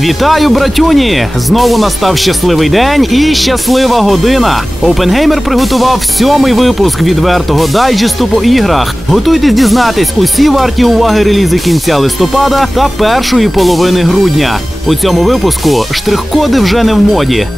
Вітаю, братюні! Знову настав щасливий день і щаслива година. Опенгеймер приготував сьомий випуск відвертого дайджесту по іграх. Готуйтесь дізнатись усі варті уваги релізи кінця листопада та першої половини грудня. У цьому випуску штрих-коди вже не в моді.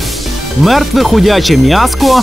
Мертве худяче м'яско,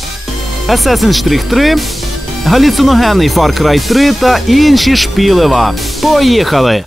Assassin's 3, галюциногенний Far Cry 3 та інші шпілева. Поїхали!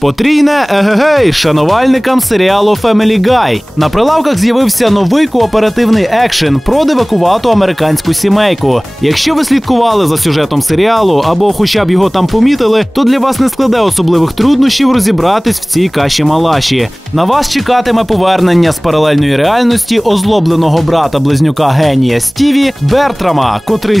Потрійне егегей шанувальникам серіалу Family Guy. На прилавках з'явився новий кооперативний екшен про дивакувату американську сімейку. Якщо ви слідкували за сюжетом серіалу або хоча б його там помітили, то для вас не складе особливих труднощів розібратись в цій каші малаші. На вас чекатиме повернення з паралельної реальності озлобленого брата близнюка генія Стіві Бертрама, котрий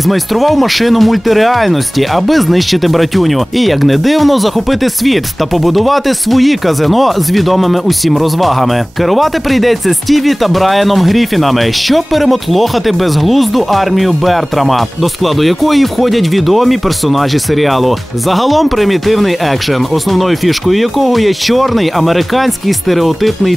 змайстрував машину мультиреальності, аби знищити братюню, і як не дивно, захопити світ та побудувати свої казино з відомими усім розвагами. Керувати прийдеться Стіві та Брайаном Гріфінами, щоб перемотлохати безглузду армію Бертрама, до складу якої входять відомі персонажі серіалу. Загалом примітивний екшен, основною фішкою якого є чорний американський стереотипний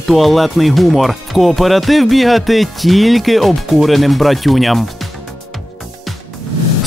туалетний гумор. В кооператив бігати тільки обкуреним братюням.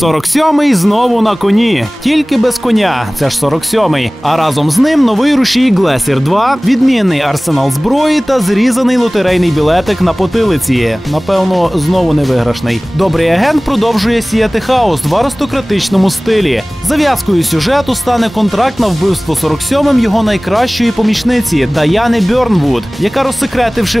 47-й знову на коні, тільки без коня. Це ж 47-й. А разом з ним новий рушій Глесір 2, відмінний арсенал зброї та зрізаний лотерейний білетик на потилиці. Напевно, знову невиграшний. Добрий агент продовжує сіяти хаос в аристократичному стилі. Зав'язкою сюжету стане контракт на вбивство 47-м його найкращої помічниці Даяни Бьорнвуд, яка розсекретивши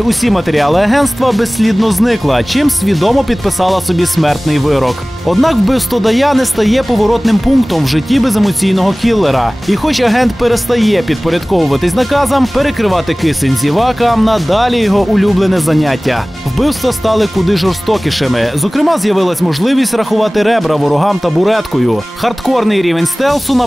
усі матеріали агентства, безслідно зникла, чим свідомо підписала собі смертний вирок. Однак вбивство Даяни стає поворотним пунктом в житті беземоційного кіллера. І хоч агент перестає підпорядковуватись наказам, перекривати кисень зівакам надалі його улюблене заняття. Вбивства стали куди жорстокішими. Зокрема, з'явилась можливість рахувати ребра ворогам табуреткою. Хардкорний рівень стелсу на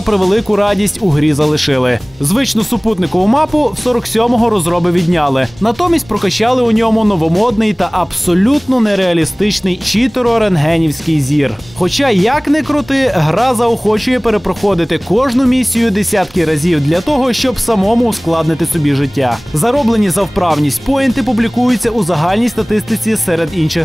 превелику радість у грі залишили. Звичну супутникову мапу в 47-го розроби відняли. Натомість прокачали у ньому новомодний та абсолютно нереалістичний чітеро-рентгенівський зір. Хоча, як не крути, гра заохочує перепроходити кожну місію десятки разів для того, щоб самому ускладнити собі життя. Зароблені за вправність поінти публікуються у загальній статистиці серед інших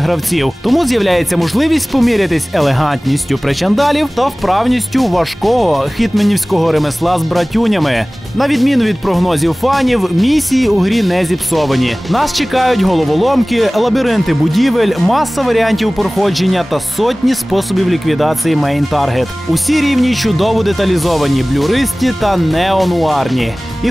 гравців. Тому з'являється можливість помірятись елегантністю причандалів та вправністю важкого хітменівського ремесла з братюнями. На відміну від прогнозів фанів, місії у грі не зіпсовані. Нас чекають головоломки, лабіринти будівель, маса варіантів проходження та сотні способів ліквідації мейн таргет. Усі рівні чудово деталізовані, блюристі та неонуарні. І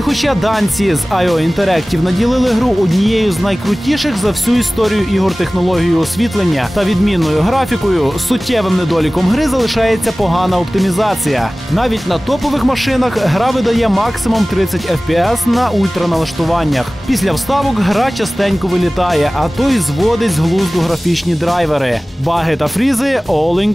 хоча данці з IO Interactive наділили гру однією з найкрутіших за всю історію ігор технологією освітлення та відмінною графікою, суттєвим недоліком гри залишається погана оптимізація. Навіть на топових машинах гра видає максимум 30 FPS на ультраналаштуваннях. Після вставок гра частенько вилітає, а то й зводить з глузду графічні драйвери. Баги та фрізи all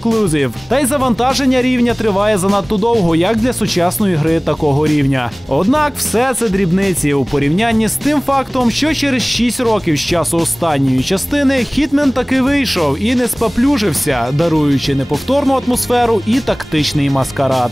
inclusive. Та й завантаження рівня триває занадто довго, як для сучасної гри такого рівня. Однак все це дрібниці у порівнянні з тим фактом, що через 6 років з часу останньої частини Хітмен таки вийшов і не спаплюжився, даруючи неповторну атмосферу і тактичний маскарад.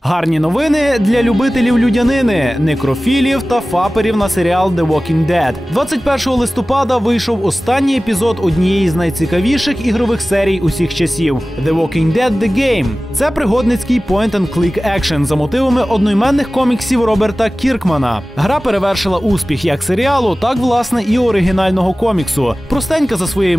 Гарні новини для любителів людянини, некрофілів та фаперів на серіал The Walking Dead. 21 листопада вийшов останній епізод однієї з найцікавіших ігрових серій усіх часів The Walking Dead The Game. Це пригодницький point-and-click екшен за мотивами одноіменних коміксів Роберта Кіркмана. Гра перевершила успіх як серіалу, так власне і оригінального коміксу. Простенька за своєю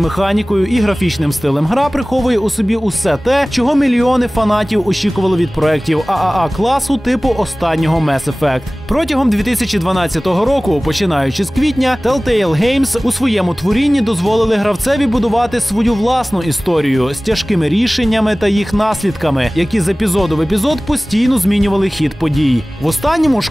механікою і графічним стилем гра приховує у собі усе те, чого мільйони фанатів очікували від проєктів ААА класу типу останнього Mass Effect. Протягом 2012 року, починаючи з квітня, Telltale Games у своєму творінні дозволили гравцеві будувати свою власну історію з тяжкими рішеннями та їх наслідками, які з епізоду в епізод постійно змінювали хід подій. В останньому ж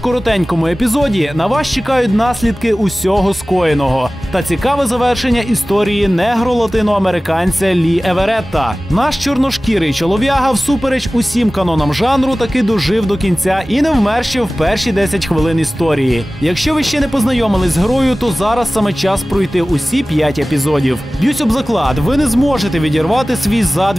коротенькому епізоді на вас чекають наслідки усього скоєного та цікаве завершення історії негро-латиноамериканця Лі Еверетта. Наш чорношкірий чолов'яга, всупереч усім канонам жанру, таки дожив до кінця і не вмер ще в перші 10 хвилин історії. Якщо ви ще не познайомились з грою, то зараз саме час пройти усі 5 епізодів. Б'юсь об заклад, ви не зможете відірвати свій зад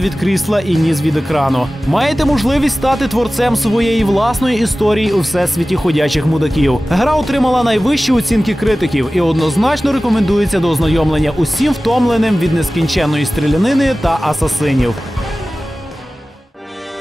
від крісла і ніс від екрану. Маєте можливість стати творцем своєї власної історії у всесвіті ходячих мудаків. Гра отримала найвищі оцінки критиків і однозначно рекомендується до ознайомлення усім втомленим від нескінченної стрілянини та асасинів.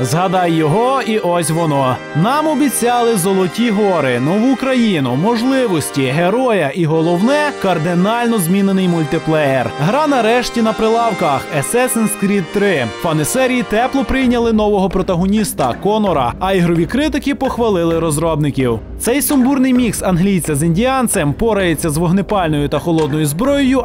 Згадай його, і ось воно. Нам обіцяли золоті гори, нову країну, можливості, героя і головне кардинально змінений мультиплеєр. Гра нарешті на прилавках Assassin's Creed 3. Фани серії тепло прийняли нового протагоніста Конора, а ігрові критики похвалили розробників. Цей сумбурний мікс англійця з індіанцем порається з вогнепальною та холодною зброєю,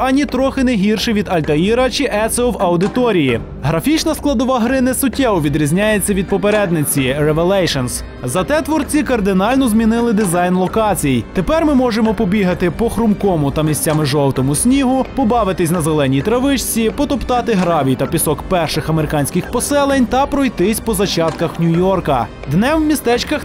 ані трохи не гірше від Альтаїра чи Еціо в аудиторії. Графічна складова гри не суттєво відрізняється від попередниці Revelations. Зате творці кардинально змінили дизайн локацій. Тепер ми можемо побігати по хрумкому та місцями жовтому снігу, побавитись на зеленій травичці, потоптати гравій та пісок перших американських поселень та пройтись по зачатках Нью-Йорка. Днем в містечках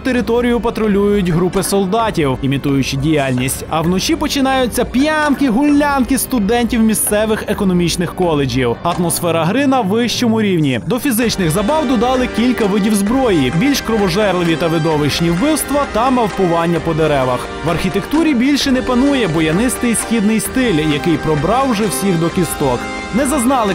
територію патрулюють групи солдатів, імітуючи діяльність. А вночі починаються п'янки, гулянки студентів місцевих економічних коледжів. Атмосфера гри на вищому рівні. До фізичних забав додали кілька видів зброї, більш кровожерливі та видовищні вбивства та мавпування по деревах. В архітектурі більше не панує боянистий східний стиль, який пробрав вже всіх до кісток. Не зазнали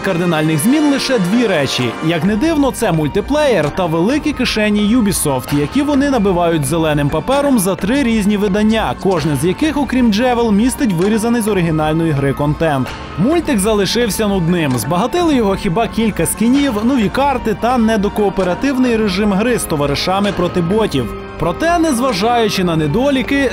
кардинальних змін лише дві речі. Як не дивно, це мультиплеєр та великі кишені Ubisoft, які вони набивають зеленим папером за три різні видання, кожне з яких, окрім Джевел, містить вирізаний з оригінальної гри контент. Мультик залишився нудним. Збагатили його хіба кілька скінів, нові карти та недокооперативний режим гри з товаришами проти ботів. Проте, незважаючи на недоліки,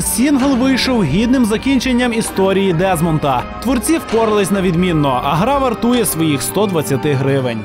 сінгл вийшов гідним закінченням історії Дезмонта. Творці впорались на відмінно, а гра вартує своїх 120 гривень.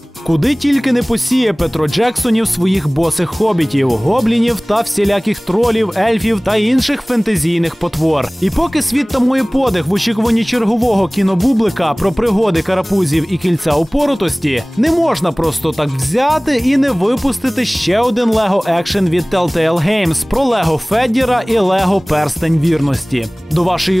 Куди тільки не посіє Петро Джексонів своїх босих хобітів, гоблінів та всіляких тролів, ельфів та інших фентезійних потвор. І поки світ тамує подих в очікуванні чергового кінобублика про пригоди карапузів і кільця упоротості, не можна просто так взяти і не випустити ще один Лего екшен від Telltale Games про Лего Феддіра і Лего Перстень вірності. До вашої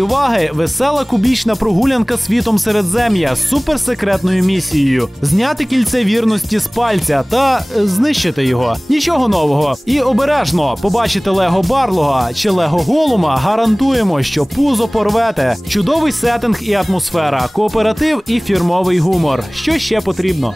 уваги весела кубічна прогулянка світом середзем'я з суперсекретною місією: зняти кільце вірності з пальця та е, знищити його. Нічого нового. І обережно побачите Лего Барлога чи Лего Голума. Гарантуємо, що пузо порвете. Чудовий сеттинг і атмосфера, кооператив і фірмовий гумор. Що ще потрібно?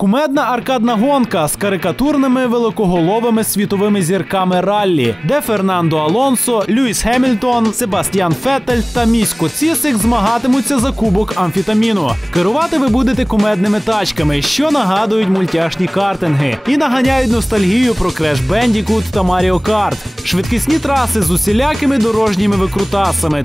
Кумедна аркадна гонка з карикатурними великоголовими світовими зірками раллі, де Фернандо Алонсо, Льюіс Хемільтон, Себастьян Феттель та Місько Цісик змагатимуться за кубок амфітаміну. Керувати ви будете кумедними тачками, що нагадують мультяшні картинги, і наганяють ностальгію про Crash Bandicoot та Mario Kart. Швидкісні траси з усілякими дорожніми викрутасами,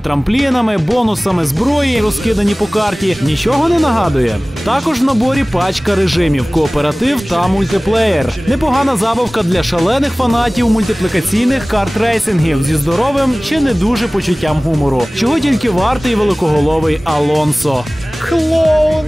трамплінами, бонусами зброї, розкидані по карті. Нічого не нагадує. Також в наборі пачка режимів, кооператив та мультиплеєр. Непогана забавка для шалених фанатів мультиплікаційних карт-рейсингів зі здоровим чи не дуже почуттям гумору. Чого тільки вартий великоголовий Алонсо. Клоун!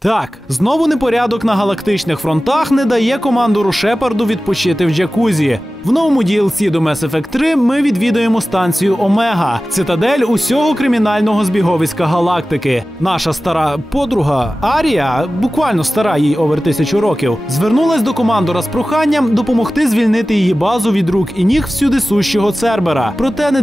Так, знову непорядок на галактичних фронтах не дає командору Шепарду відпочити в джакузі. В новому DLC до Mass Effect 3 ми відвідаємо станцію Омега, цитадель усього кримінального збіговиська галактики. Наша стара подруга Арія, буквально стара їй овер тисячу років, звернулась до командора з проханням допомогти звільнити її базу від рук і ніг всюди сущого Цербера. Проте, не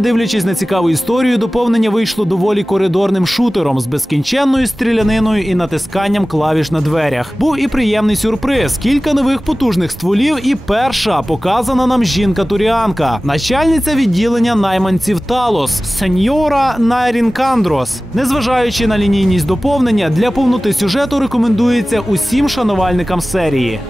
дивлячись на цікаву історію, доповнення вийшло доволі коридорним шутером з безкінченною стріляниною і натисканням клавіш на дверях. Був і приємний сюрприз: кілька нових потужних стволів, і перша показана нам жінка-туріанка, начальниця відділення найманців Талос, сеньора Найрін Кандрос. Незважаючи на лінійність доповнення, для повноти сюжету рекомендується усім шанувальникам серії.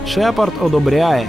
Шепард одобряє.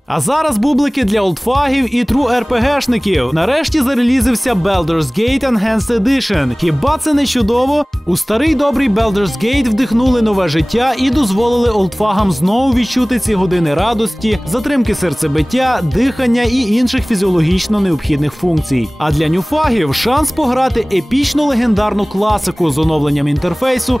А зараз бублики для олдфагів і тру РПГшників. Нарешті зарелізився Baldur's Gate Enhanced Edition. Хіба це не чудово? У старий добрий Baldur's Gate вдихнули нове життя і дозволили олдфагам знову відчути ці години радості, затримки серцебиття, дихання і інших фізіологічно необхідних функцій. А для нюфагів шанс пограти епічну легендарну класику з оновленням інтерфейсу,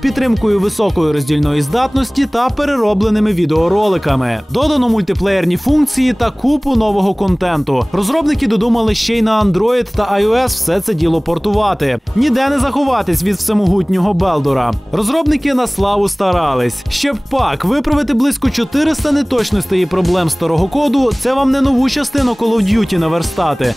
підтримкою високої роздільної здатності та переробленими відеороликами. Додано мультиплеєрні функції та купу нового контенту. Розробники додумали ще й на Android та iOS все це діло портувати. Ніде не заховатись від всемогутнього Белдора. Розробники на славу старались. Щоб пак виправити близько 400 неточностей і проблем старого коду. Це вам не нову частину Call of Duty наверстати.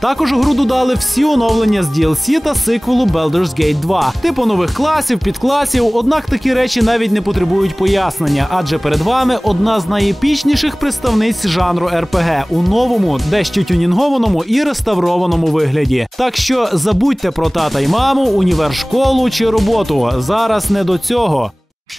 Також у гру додали всі оновлення з DLC та сиквелу Baldur's Gate 2, типу нових класів, підкласів. Однак такі речі навіть не потребують пояснення, адже перед вами одна з найепічніших представниць жанру RPG у новому, дещо тюнінгованому і реставрованому вигляді. Так що забудьте про тата й маму, універшколу чи роботу. Зараз не до цього.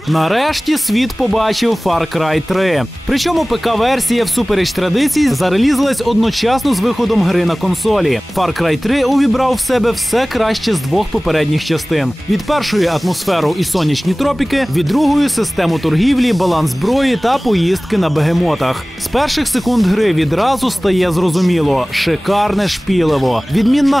Нарешті світ побачив Far Cry 3. Причому ПК-версія, всупереч традицій, зарелізилась одночасно з виходом гри на консолі. Far Cry 3 увібрав в себе все краще з двох попередніх частин: від першої атмосферу і сонячні тропіки, від другої систему торгівлі, баланс зброї та поїздки на бегемотах. З перших секунд гри відразу стає зрозуміло: шикарне шпілево, відмінна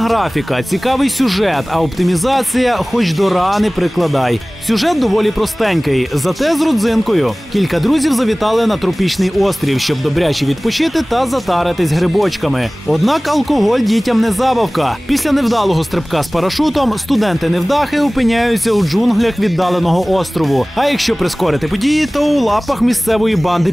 графіка, цікавий сюжет, а оптимізація, хоч до рани прикладай. Сюжет доволі простенький, зате з родзинкою. Кілька друзів завітали на тропічний острів, щоб добряче відпочити та затаритись грибочками. Однак алкоголь дітям не забавка. Після невдалого стрибка з парашутом студенти невдахи опиняються у джунглях віддаленого острову. А якщо прискорити події, то у лапах місцевої банди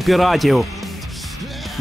піратів.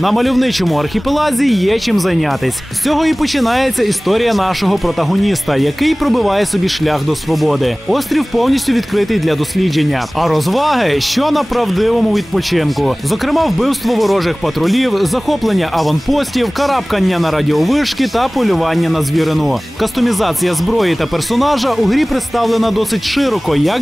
На мальовничому архіпелазі є чим зайнятись. З цього і починається історія нашого протагоніста, який пробиває собі шлях до свободи. Острів повністю відкритий для дослідження. А розваги, що на правдивому відпочинку, зокрема, вбивство ворожих патрулів, захоплення аванпостів, карабкання на радіовишки та полювання на звірину. Кастомізація зброї та персонажа у грі представлена досить широко, як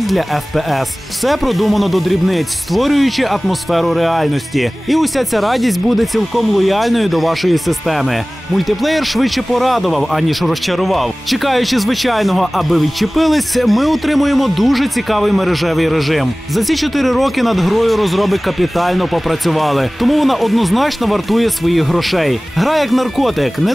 для FPS. Все продумано до дрібниць, створюючи атмосферу реальності. І уся ця радість буде цілком лояльною до вашої системи. Мультиплеєр швидше порадував, аніж розчарував. Чекаючи звичайного, аби відчепились, ми отримуємо дуже цікавий мережевий режим. За ці чотири роки над грою розроби капітально попрацювали, тому вона однозначно вартує своїх грошей. Гра як наркотик не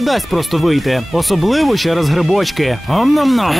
дасть просто вийти, особливо через грибочки. Ам-нам-нам.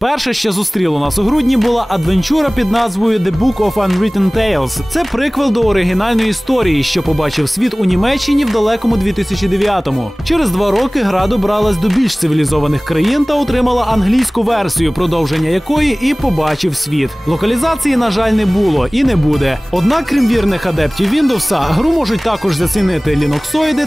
Перше, що зустріло нас у грудні, була адвенчура під назвою The Book of Unwritten Tales. Це приквел до оригінальної історії, що побачив світ у Німеччині в далекому 2009-му. Через два роки гра добралась до більш цивілізованих країн та отримала англійську версію, продовження якої і побачив світ. Локалізації, на жаль, не було і не буде. Однак, крім вірних адептів Windows, гру можуть також зацінити ліноксоїди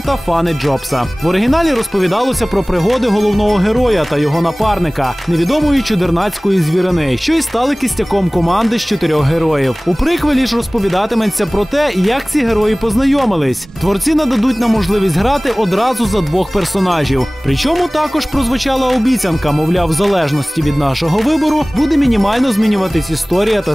та фани Джобса. В оригіналі розповідалося про пригоди головного героя та його напарника, невідомої чудернацької звірини, що й стали кістяком команди з чотирьох героїв. У приквелі ж розповідатиметься про те, як ці герої познайомились. Творці нададуть нам можливість грати одразу за двох персонажів. Причому також прозвучала обіцянка, мовляв, в залежності від нашого вибору буде мінімально змінюватись історія та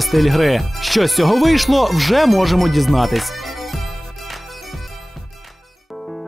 стиль гри. Що з цього вийшло, вже можемо дізнатись.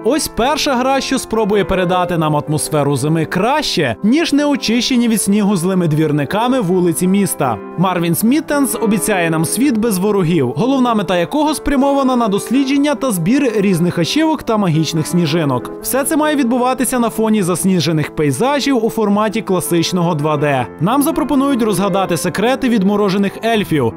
Ось перша гра, що спробує передати нам атмосферу зими краще, ніж неочищені від снігу злими двірниками вулиці міста. Марвін Сміттенс обіцяє нам світ без ворогів, головна мета якого спрямована на дослідження та збір різних ачівок та магічних сніжинок. Все це має відбуватися на фоні засніжених пейзажів у форматі класичного 2D. Нам запропонують розгадати секрети відморожених ельфів,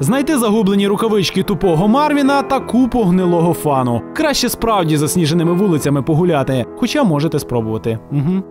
знайти загублені рукавички тупого Марвіна та купу гнилого фану. Краще справді засніженими вулицями погуляти, хоча можете спробувати. Угу.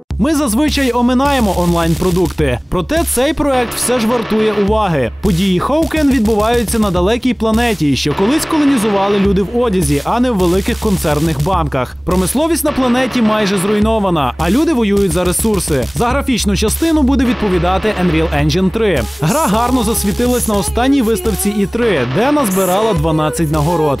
Ми зазвичай оминаємо онлайн-продукти, проте цей проект все ж вартує уваги. Події Хоукен відбуваються на далекій планеті, що колись колонізували люди в одязі, а не в великих концернних банках. Промисловість на планеті майже зруйнована, а люди воюють за ресурси. За графічну частину буде відповідати Unreal Engine 3. Гра гарно засвітилась на останній виставці І3, де назбирала 12 нагород.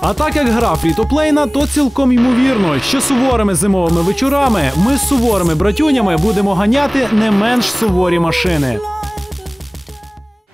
А так як гра фрі-то-плейна, то цілком ймовірно, що суворими зимовими вечорами ми з суворими братюнями будемо ганяти не менш суворі машини.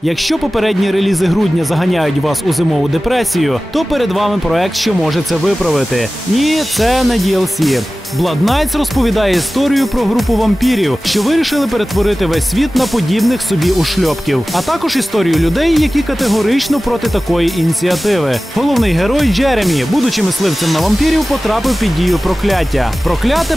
Якщо попередні релізи грудня заганяють вас у зимову депресію, то перед вами проект, що може це виправити. Ні, це не DLC. Knights розповідає історію про групу вампірів, що вирішили перетворити весь світ на подібних собі ушльопків, а також історію людей, які категорично проти такої ініціативи. Головний герой Джеремі, будучи мисливцем на вампірів, потрапив під дію прокляття. Прокляте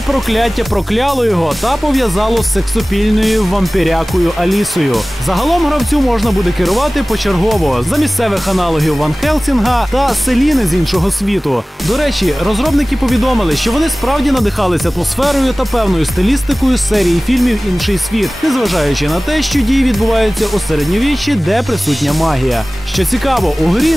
прокляття прокляло його та пов'язало з сексопільною вампірякою Алісою. Загалом гравцю можна буде керувати почергово за місцевих аналогів Ван Хелсінга та Селіни з іншого світу. До речі, розробники повідомили, що вони справді надихалися атмосферою та певною стилістикою серії фільмів Інший світ, незважаючи на те, що дії відбуваються у середньовіччі, де присутня магія. Що цікаво, у грі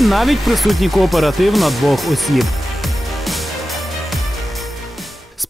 навіть присутній кооператив на двох осіб.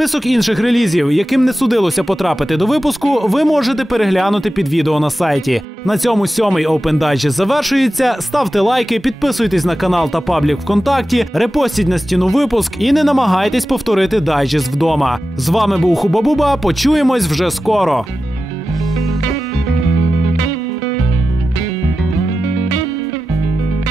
Список інших релізів, яким не судилося потрапити до випуску, ви можете переглянути під відео на сайті. На цьому сьомий Open Digest завершується. Ставте лайки, підписуйтесь на канал та паблік ВКонтакті, репостіть на стіну випуск і не намагайтесь повторити дайджест вдома. З вами був Хуба-Буба. Почуємось вже скоро.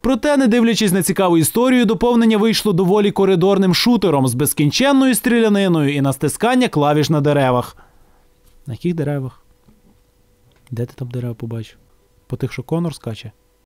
Проте, не дивлячись на цікаву історію, доповнення вийшло доволі коридорним шутером з безкінченною стріляниною і настискання клавіш на деревах. На яких деревах? Де ти там дерева побачив? По тих, що Конор скаче?